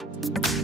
Thank you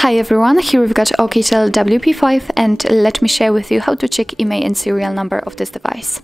Hi everyone, here we've got Oukitel WP5 and let me share with you how to check IMEI and serial number of this device.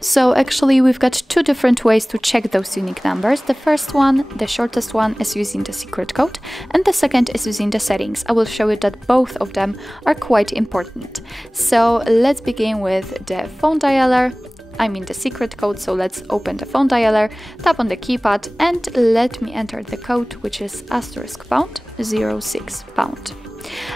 So actually we've got two different ways to check those unique numbers. The first one, the shortest one, is using the secret code and the second is using the settings. I will show you that both of them are quite important. So let's begin with the phone dialer I mean the secret code, so let's open the phone dialer, tap on the keypad and let me enter the code which is asterisk pound 06 pound.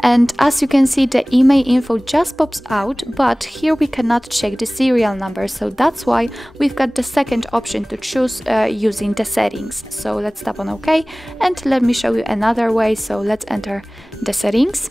And as you can see, the IMEI info just pops out, but here we cannot check the serial number. So that's why we've got the second option to choose uh, using the settings. So let's tap on OK and let me show you another way. So let's enter the settings.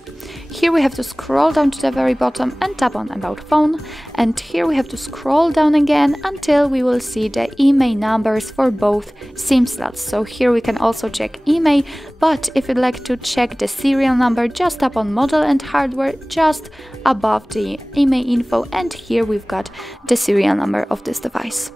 Here we have to scroll down to the very bottom and tap on about phone. And here we have to scroll down again until we will see the IMEI numbers for both SIM slots. So here we can also check IMEI, but if you'd like to check the serial number, just tap on model and hardware just above the IMEI info. And here we've got the serial number of this device.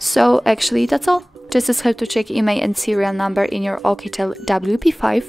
So actually that's all. This is how to check IMEI and serial number in your Oukitel WP5.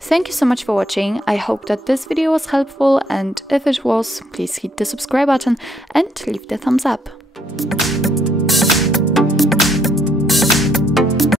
Thank you so much for watching, I hope that this video was helpful and if it was, please hit the subscribe button and leave the thumbs up.